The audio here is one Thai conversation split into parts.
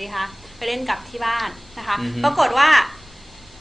สิคะไปเล่นกับที่บ้านนะคะ อือฮึ ปรากฏว่า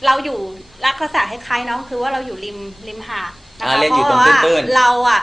เราอยู่ลักษณะคล้ายๆน้องคือว่าเราอยู่ริมริมหาดนะอ่าคะเล่นอยู่ตรงพาะว่าตื้นๆ เราอะ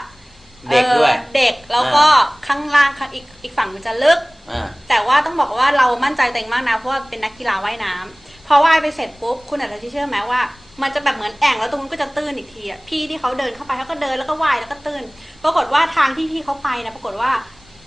เด็กด้วยเออเด็กแล้วก็ข้างล่างข้างอีกอีกฝั่งมันจะลึก อ่า แต่ว่าต้องบอกว่าเรามั่นใจตัวเองมากนะเพราะว่าเป็นนักกีฬาว่ายน้ำพอว่ายไปเสร็จปุ๊บคุณอาจจะเชื่อไหมว่า มันจะแบบเหมือนแอ่งแล้วตรงนู้นก็จะตื้นอีกทีอะพี่ที่เขาเดินเข้าไปเขาก็เดินแล้วก็ว่ายแล้วก็ตื้น ปรากฏว่าทางที่พี่เขาไปนะปรากฏว่า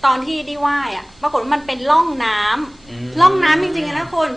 ตอนที่ได้ว่ายอะ ปรากฏว่ามันเป็นร่องน้ำอืมร่องน้ำจริงๆอะนะคุณ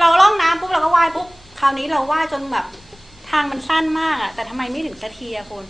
เราร่องน้ำปุ๊บเราก็ว่ายปุ๊บคราวนี้เราว่ายจนแบบทางมันสั้นมากอะแต่ทำไมไม่ถึงสักทีอะคุณ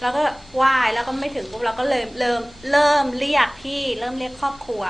เราก็ว่ายแล้วก็ไม่ถึงปุ๊บเราก็เลยเริ่มเริ่มเรียกพี่เริ่มเรียกครอบครัว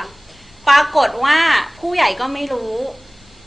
ปรากฏว่าผู้ใหญ่ก็ไม่รู้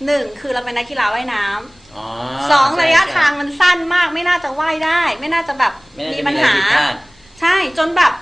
หนึ่งคือเราเป็นนักกีฬาว่ายน้ำอ๋อสองใช่ระยะใช่ทางมันสั้นมาก ไม่น่าจะว่ายได้ ไม่น่าจะแบบไม่น่ามีจะปัญอะไรหาผิดพลาดใช่จนแบบ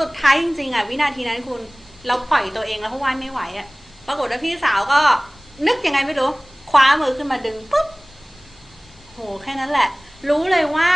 สุดท้ายจริงๆอะวินาทีนั้นคุณเราปล่อยตัวเองแล้วเพราะว่ายไม่ไหวอะ ปรากฏว่าพี่สาวก็ นึกยังไงไม่รู้ คว้ามือขึ้นมาดึงปุ๊บโหแค่นั้นแหละ รู้เลยว่า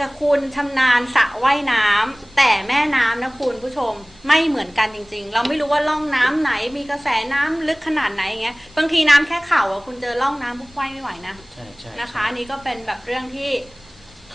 กระคุณชำนาญสระว่ายน้ำแต่แม่น้ำนะคุณผู้ชมไม่เหมือนกันจริง ๆ เราไม่รู้ว่าร่องน้ำไหน มีกระแสน้ำลึกขนาดไหนอย่างเงี้ยบางทีน้ำแค่เข่าอะคุณเจอร่องน้ำปุ๊บว่ายไม่ไหวนะใช่ใช่นะคะอันนี่ก็เป็นแบบเรื่องที่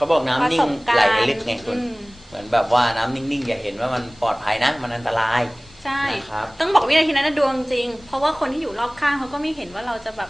เขาบอกน้ำนิ่งไหลลึกไงคุณอืมเหมือนแบบว่าน้ำนิ่งๆอย่าเห็นว่ามันปลอดภัยนะมันอันตรายใช่นะครับต้องบอกวินาทีนั้นนะดวงจริง เพราะว่าคนที่อยู่รอบข้างเขาก็ไม่เห็นว่าเราจะแบบ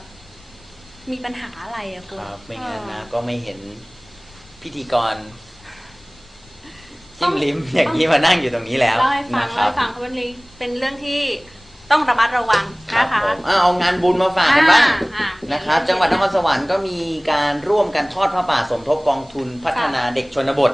มีปัญหาอะไรอะคุณครับไม่งั้นนะเออก็ไม่เห็นพิธีกรจิ้มลิ้มอย่างนี้มานั่งอยู่ตรงนี้แล้วเล่าให้ฟังนะคเล่ารับให้ฟังเพราะวันนี้เป็นเรื่องที่ ต้องระมัดระวังครับนะคะ ผมอะเอางานบุญมาฝากกันบ้างอ่านะครับ จังหวัดนครสวรรค์ก็มีการร่วมกันทอดพระป่าสมทบกองทุนพัฒนาเด็กชนบท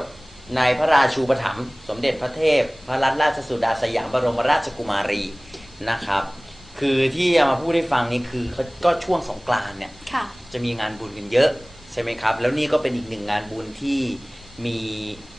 ในพระราชูปถัมภ์สมเด็จพระเทพ พระรัตนราชสุดาสยามบรมราชกุมารีนะครับ คือที่เอามาพูดให้ฟังนี่คือเขาก็ช่วงสงกรานต์เนี่ย ค่ะ จะมีงานบุญกันเยอะใช่ไหมครับ แล้วนี่ก็เป็นอีกหนึ่งงานบุญที่มี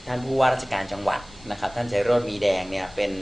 ท่านผู้ว่าราชการจังหวัดนะครับ ท่านใจโรดมีแดงเนี่ยเป็น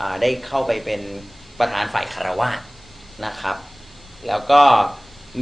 อ่าได้เข้าไปเป็น ประธานฝ่ายคารวาสนะครับ แล้วก็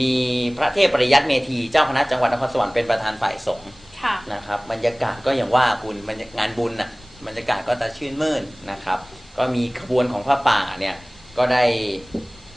มีพระเทพปริยัติเมธีเจ้าคณะจังหวัดนครสวรรค์เป็นประธานฝ่ายสงฆ์ค่ะนะครับ บรรยากาศก็อย่างว่าคุณบรรยากงานบุญน่ะบรรยากาศก็จะชื่นมื่นนะครับ ก็มีขบวนของพระป่าเนี่ยก็ได้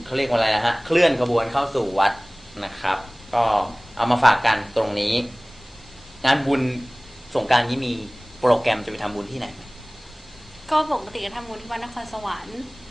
เขาเรียกว่าอะไรนะฮะเคลื่อนขบวนเข้าสู่วัดนะครับ ก็เอามาฝากกันตรงนี้ งานบุญสงกรารนี้มีโปรแกรมจะไปทำบุญที่ไหนไหมก็ปกติก็ทำบุญที่วัดนครสวรรค์อืม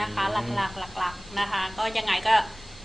นะคะหลักๆหลักๆนะคะ ก็ยังไงก็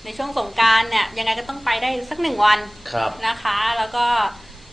ในช่วงสงกรารเนี่ยยังไงก็ต้องไปได้สักหนึ่งวันครับนะคะ แล้วก็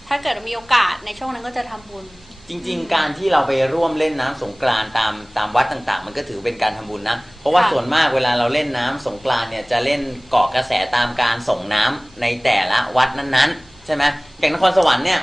ถ้าเกิดมีโอกาสในช่วงนั้นก็จะทำบุญ จริง ๆ การที่เราไปร่วมเล่นน้ำสงกรานต์ตามตามวัดต่างๆ มันก็ถือเป็นการทำบุญนะ เพราะว่าค่ะส่วนมากเวลาเราเล่นน้ำสงกรานต์เนี่ยจะเล่นเกาะกระแสตามการส่งน้ำในแต่ละวัดนั้นๆ ใช่ไหมอย่างนครสวรรค์เนี่ย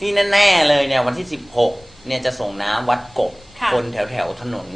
ที่แน่ๆเลยเนี่ยวันที่ 16เนี่ยจะส่งน้ำวัดกบ ค่ะคนแถวแถวๆถนน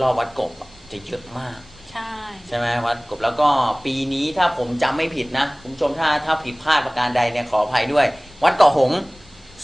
รอบวัดกบอะจะเยอะมาก ใช่ใช่ไหมวัดกบแล้วก็ปีนี้ถ้าผมจำไม่ผิดนะคุณผู้ชมถ้าถ้าผิดพลาดประการใดเนี่ยขออภัยด้วย วัดเกาะหงส์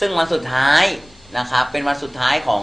ซึ่งวันสุดท้ายนะครับ เป็นวันสุดท้ายของ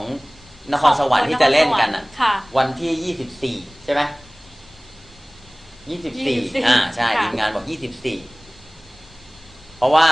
นครสวรรค์ที่จะเล่นกันอะค่ะวันที่24ใช่ไหม24 24อ่าใช่ค่ะทีมงานบอก24เพราะว่า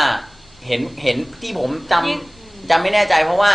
เห็นเห็นที่ผมจยี่ำจำไม่แน่ใจเพราะว่า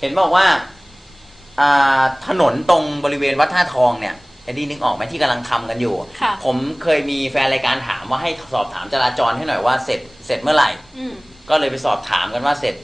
เห็นบอกว่าอ่า ถนนตรงบริเวณวัดท่าทองเนี่ยไอ้ดีนึกออกไหมที่กำลังทำกันอยู่ ค่ะ ผมเคยมีแฟนรายการถามว่าให้สอบถามจราจรให้หน่อยว่าเสร็จเสร็จเมื่อไหร่ อืมก็เลยไปสอบถามกันว่าเสร็จ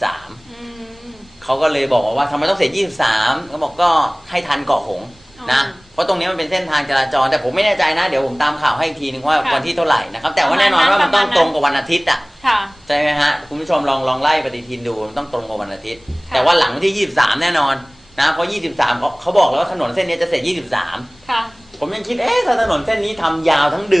23อืม เขาก็เลยบอกว่าทำไมต้องเสร็จ 23เขาบอกก็ให้ทันเกาะหงส์นะ อ๋อเพราะตรงนี้มันเป็นเส้นทางจราจร แต่ผมไม่แน่ใจนะเดี๋ยวผมตามข่าวให้อีกทีนึงว่าค่ะวันที่เท่าไหร่นะครับแต่ว่าประมาณแน่นอนว่ามันต้องนั้น ตรงกับวันอาทิตย์อะ ค่ะ ใช่ไหมฮะ คุณผู้ชมลองลองไล่ปฏิทินดูมันต้องตรงกับวันอาทิตย์ ค่ะ แต่ว่าหลังวันที่ 23 แน่นอน นะเพราะ23เขาเขาบอกแล้วว่าถนนเส้นนี้จะเสร็จ23ค่ะ ผมยังคิดเอ๊ะถ้าถนนเส้นนี้ทำยาวทั้งเดื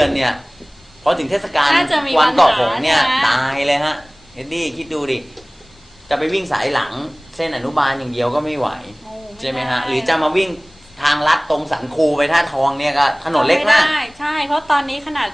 อนเนี่ย พอถึงเทศกาลน่าจะมีวันเกาะหงส์เนี่ย ปัญหาใช่ไหมตายเลยฮะเอ็ดดี้คิดดูดิ จะไปวิ่งสายหลังเส้นอนุบาลอย่างเดียวก็ไม่ไหว โอ้ใช่ไหมฮะด้หรือจะมาวิ่งทางลัดตรงสันคูไปท่าทองเนี่ยก็ถนนเล็กมากไได้ใช่ เพราะตอนนี้ขนาด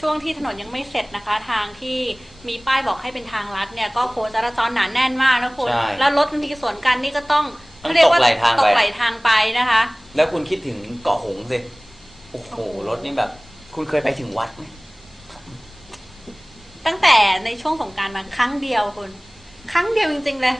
ช่วงที่ถนนยังไม่เสร็จนะคะ ทางที่มีป้ายบอกให้เป็นทางลัดเนี่ยก็โคจราจรหนาแน่นมากนะคุณ ใช่ แล้วรถบางทีสวนกันนี่ก็ต้อง ต้องเรียกว่าตกไหลทางไปตกไหลทางไปนะคะ แล้วคุณคิดถึงเกาะหงส์สิโอ้โห รถนี่แบบ คุณเคยไปถึงวัดไหมตั้งแต่ในช่วงสงกรารมาครั้งเดียวคุณ ครั้งเดียวจริงๆเลย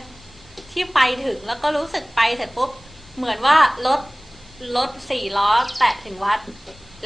ที่ไปถึงแล้วก็รู้สึกไปเสร็จปุ๊บ เหมือนว่ารถรถสี่ล้อแตะถึงวัด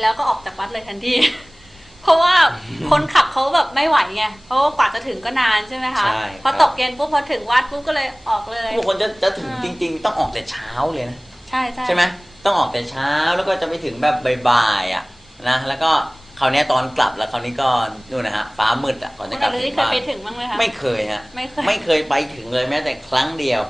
แล้วก็ออกจากวัดเลยทันที เพราะว่าคนขับเขาแบบไม่ไหวไงเพราะว่ากว่าจะถึงก็นานใช่ไหมคะใช่พอตกเย็นปุ๊บพอถึงวัดปุ๊บก็เลยออกเลยบางคนจะจะถึงอ่าจริง ๆ ต้องออกแต่เช้าเลยนะใช่ใช่ใช่ไหมต้องออกแต่เช้าแล้วก็จะไปถึงแบบบ่ายๆอะนะแล้วก็คราวเนี้ยตอนกลับแล้วคราวนี้ก็นู่นนะฮะฟ้ามืดอะก่อนคุจะณกลัอบนุถึริงเคยบ้านไปถึงบ้างไหมคะไม่เคยฮะไม่เคยไม่เคยไปถึงเลยแม้แต่ครั้งเดียว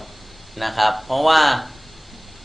นะครับ เพราะว่า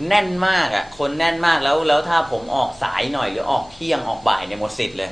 แน่นมากอะ คนแน่นมากแล้วแล้วถ้าผมออกสายหน่อยหรือออกเที่ยงออกบ่ายเนี่ยหมดสิทธิ์เลย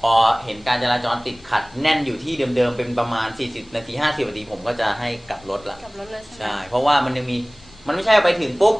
พอเห็นการจราจรติดขัดแน่นอยู่ที่เดิมๆเป็นประมาณ 40 นาที 50 นาทีผมก็จะให้กลับรถละกลับรถเลยใช่ไหมใช่เพราะว่ามันยังมีมันไม่ใช่ไปถึงปุ๊บ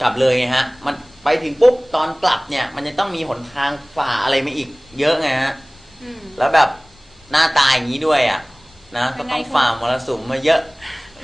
กลับเลยไงฮะ มันไปถึงปุ๊บตอนกลับเนี่ย มันจะต้องมีหนทางฝ่าอะไรมาอีกเยอะไงฮะอืม แล้วแบบหน้าตาอย่างนี้ด้วยอะนะเป็ก็นไงต้องคุณฝ่ามรสุมมาเยอะ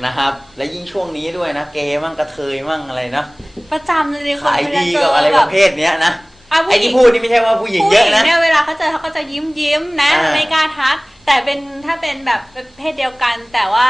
นะครับ และยิ่งช่วงนี้ด้วยนะเกย์มั่งกระเทยมั่งอะไรนะประจำเลยคนขายเวลดีเจกับอะไรแบปบระเภทเนี้ยนะ อะผู้ไอ้หญิที่งพูดนี่ไม่ใช่ว่าผู้หญิงเยอะนะผู้หญิงเนี่ยเวลาเขาเจอเขาก็จะยิ้มยิ้มๆนะอ่า ไม่กล้าทัก แต่เป็นถ้าเป็นแบบเพศเดียวกัน แต่ว่า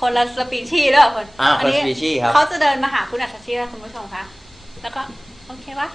คนละสปีชีส์ด้วยคนอ่าคนนี้สปีชีส์ครับ เขาจะเดินมาหาคุณอัชชีและคุณผู้ชมคะแล้วก็โอเคปะ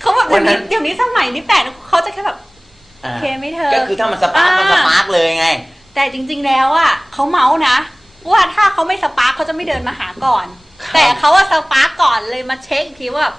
เขาแบบวันนั้น เดี๋ยวนี้สมัยนี้แปลกนะเขาจะแค่แบบอ่าโอเคไหม่เธอ ก็คือถ้ามันสปาร์กมันสอ่าปาร์กเลยไง แต่จริงๆ แล้วอะเขาเมาส์นะ ว่าถ้าเขาไม่สปาร์คเขาจะไม่เดินมาหาก่อน ครับ แต่เขาว่าสปาร์คก่อนเลยมาเช็คอีกทีว่าแบบ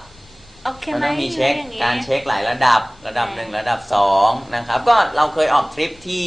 โอเคมันไหมต้องมีเช็คอย่างงี้ การเช็คหลายระดับระดับหนึ่งระดับสองนะครับ ก็เราเคยออกทริปที่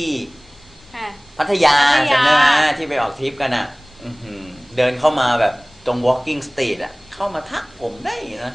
อะ พัทยาพัทยา จำได้ไหมที่ไปออกทริปกันอะอื้อหือเดินเข้ามาแบบตรง walking street อะ เข้ามาทักผมได้นะ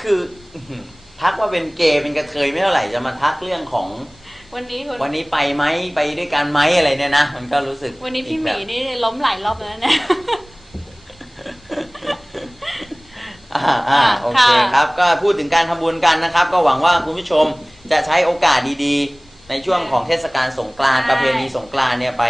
คืออื้อหือทักว่าเป็นเกย์เป็นกระเทยไม่เท่าไหร่จะมาทักเรื่องของ วันนี้คุณวันนี้ไปไหมไปด้วยกันไหมอะไรเนี่ยนะ มันก็รู้สึกวันนี้พี่อีกหแบมีบนี่ล้มหลายรอบแล้วนะ อ่าอ่าโอเคค่ะครับก็พูดถึงการทำบุญกันนะครับ ก็หวังว่าคุณผู้ชมจะใช้โอกาสดีๆ ในช่วงของเทศกาลสงกรานต์ประเพณีสงกรานต์เนี่ยไป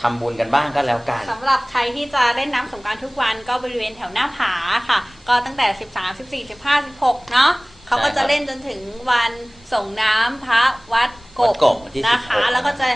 ทำบุญกันบ้างก็แล้วกัน สำหรับใครที่จะเล่นน้ำสงกรารทุกวันก็บริเวณแถวหน้าผาค่ะ ก็ตั้งแต่ 13 14 15 16 เนาะเขาก็ใช่ครัจะบเล่นจนถึงวันส่งน้ำพระวัดกวับดกบวันที่นะคะ 16แล้วก็จะ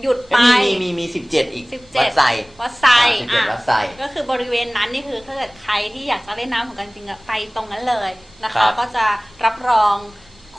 หยุดไปมีมีมีมีสิบเจ็ดอีก17 วัดไซวัดไซสิบเจ็ดอะ วัดไซ ก็คือบริเวณนั้นนี่คือถ้าเกิดใครที่อยากจะเล่นน้ำของกันจริงอะไปตรงนั้นเลยนะครัคะ บ ก็จะรับรอง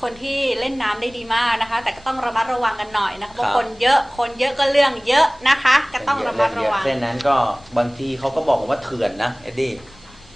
คนที่เล่นน้ำได้ดีมากนะคะ แต่ก็ต้องระมัดระวังกันหน่อยนะคะเพราะคนเยอะคนเยอะก็เรื่องเยอะนะคะ ก็ต้องระมัดระวัง เส้นนั้นก็บางทีเขาก็บอกว่าเถื่อนนะเอ็ดดี้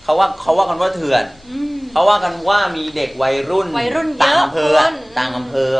เขาว่าเขาว่ากันว่าเถื่อน อืม เขาว่ากันว่ามีเด็กวัยรุ่นวัยรุ่นต่างเยอะอำเภออะคุณต่างอำเภอ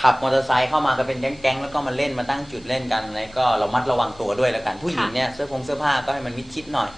ขับมอเตอร์ไซค์เข้ามาก็เป็นแก๊งๆแล้วก็มาเล่นมาตั้งจุดเล่นกันแล้วก็เรามัดระวังตัวด้วยแล้วกันผู้หญิงเนี่ยเสื้อผงเสื้อผ้าก็ให้มันมิดชิดหน่อย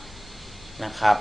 นะครับ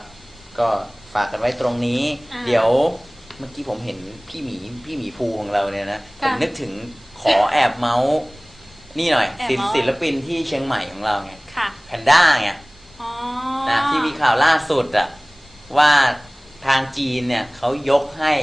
ก็ฝากกันไว้ตรงนี้อ่าเดี๋ยวเมื่อกี้ผมเห็นพี่หมีพี่หมีภูของเราเนี่ยนะผค่ะมนึกถึงขอแอบเมาส์นี่หน่อยแอบศิลเมาส์ศิลปินที่เชียงใหม่ของเราไงค่ะแพนด้าไงอ๋อนะที่มีข่าวล่าสุดอะว่าทางจีนเนี่ยเขายกให้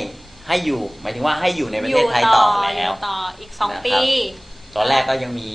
ให้อยู่ หมายถึงว่าให้อยู่ในประเทศไทยต่อแล้วยู่ต่ออีกสองนะครับปี ตอนแรกก็ยังมี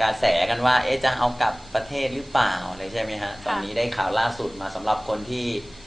การแสกันว่า เอ๊ะจะเอากลับประเทศหรือเปล่าอะไรใช่ไหมฮะ ตอนนี้ได้ข่าวล่าสุดมาสำหรับคนที่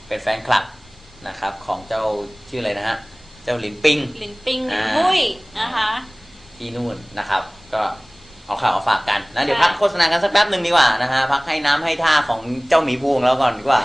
เป็นแฟนคลับนะครับ ของเจ้าชื่ออะไรนะฮะ เจ้าหลินปิงหลินปิงหลินอ่ามุ้ยนะคะที่นู่นนะครับ ก็เอาข่าวมาฝากกันนะเดี๋ยวค่ะพักโฆษณากันสักแป๊บหนึ่งดีกว่านะฮะพักให้น้ำให้ท่าของเจ้าหมีภูของเราก่อนดีกว่า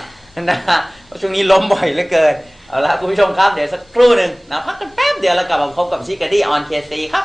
นะฮะเพราะช่วงนี้ล้มบ่อยเหลือเกิน เอาละคุณผู้ชมครับเดี๋ยวสักครู่หนึ่งนะพักกันแป๊บเดียวแล้วกลับมาพบกับชิคกี้ดี้ออนเคซีครับ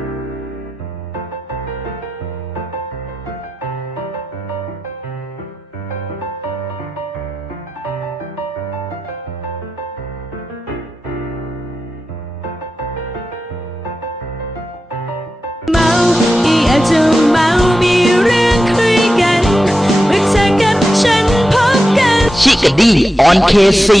กดี้ออนเคซี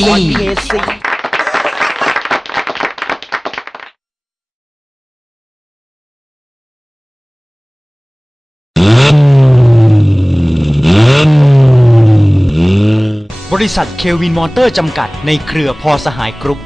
บริษัทเควินมอเตอร์จำกัดในเครือพอสหายกรุ๊ป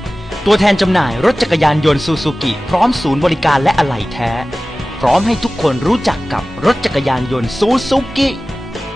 ตัวแทนจำหน่ายรถจักรยานยนต์ซูซูกิพร้อมศูนย์บริการและอะไหล่แท้ พร้อมให้ทุกคนรู้จักกับรถจักรยานยนต์ซูซูกิ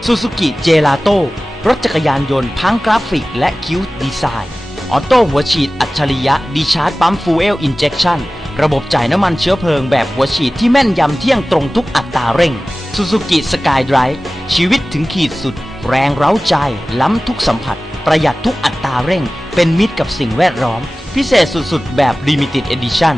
ซูซูกิเจลาโต้ รถจักรยานยนต์พังกราฟิกและคิวดีไซน์ออโต้หัวฉีดอัจฉริยะดีชาร์จปั๊มฟูเอลอินเจ t ชันระบบจ่ายน้ำมันเชื้อเพลิงแบบหัวฉีดที่แม่นยำเที่ยงตรงทุกอัตราเร่ง Suzuki Skydrive ชีวิตถึงขีดสุด แรงเร้าใจ ล้ำทุกสัมผัส ประหยัดทุกอัตราเร่ง เป็นมิตรกับสิ่งแวดล้อม พิเศษสุดๆ แบบ Limited Edition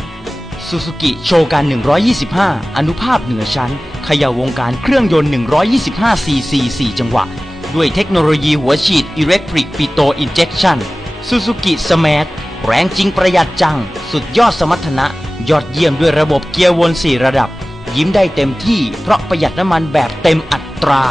ซูซูกิโชกัน125 อนุภาพเหนือชั้นเขย่าวงการเครื่องยนต์ 125ซีซี4จังหวะ ด้วยเทคโนโลยีหัวฉีด Electric Pito Injection Suzuki Smash แรงจริงประหยัดจัง สุดยอดสมรรถนะ ยอดเยี่ยมด้วยระบบเกียร์วน 4 ระดับ ยิ้มได้เต็มที่เพราะประหยัดน้ำมันแบบเต็มอัตรา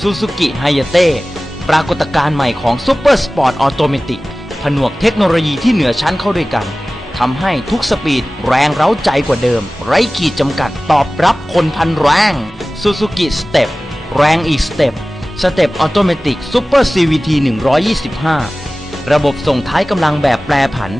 Suzuki Hayate ปรากฏการณ์ใหม่ของ Super Sport Automatic ผนวกเทคโนโลยีที่เหนือชั้นเข้าด้วยกันทำให้ทุกสปีดแรงเร้าใจกว่าเดิม ไร้ขีดจำกัดตอบรับคนพันแรง Suzuki Step แรงอีกสเต็ป สเต็ปออโตเมติก Super CVT 125 ระบบส่งท้ายกำลังแบบแปรผัน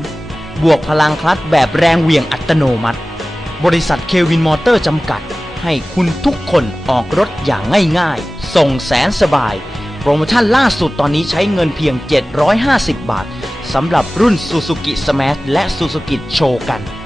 บวกพลังคลัตช์แบบแรงเหวี่ยงอัตโนมัติ บริษัทเควินมอเตอร์จำกัด ให้คุณทุกคนออกรถอย่างง่ายๆ ส่งแสนสบาย โปรโมชั่นล่าสุดตอนนี้ใช้เงินเพียง 750 บาทสำหรับรุ่น Suzuki Smash และ Suzuki s h o กัน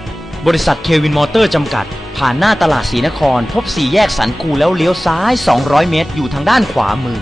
บริษัทเควินมอเตอร์จำกัด ผ่านหน้าตลาดศรีนคร พบสี่แยกสันคูแล้วเลี้ยวซ้าย 200 เมตร อยู่ทางด้านขวามือ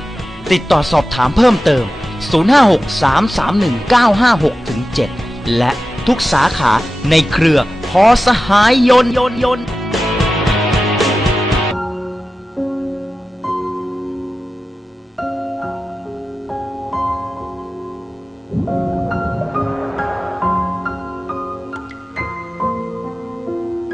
ติดต่อสอบถามเพิ่มเติม 056-331-956-7 และทุกสาขาในเครือพอสหายยนยนยนยน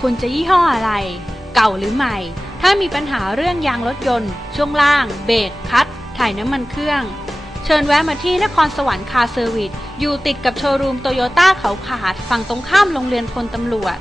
คุณจะยี่ห้ออะไร เก่าหรือใหม่ ถ้ามีปัญหาเรื่องยางรถยนต์ ช่วงล่าง เบรกคัด ถ่ายน้ำมันเครื่อง เชิญแวะมาที่นครสวรรค์คาร์เซอร์วิสอยู่ติดกับโชว์รูมโตโยต้าเขาขาด ฝั่งตรงข้ามโรงเรียนพลตำรวจ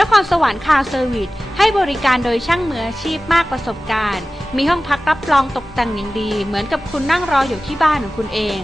นครสวรรค์คาร์เซอร์วิสให้บริการโดยช่างมืออาชีพมากประสบการณ์ มีห้องพักรับรองตกแต่งอย่างดี เหมือนกับคุณนั่งรออยู่ที่บ้านของคุณเอง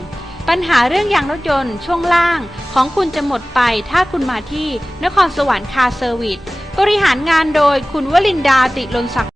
ปัญหาเรื่องยางรถยนต์ช่วงล่างของคุณจะหมดไปถ้าคุณมาที่นครสวรรค์คาร์เซอร์วิสบริหารงานโดยคุณวลินดาติลนศักดิ์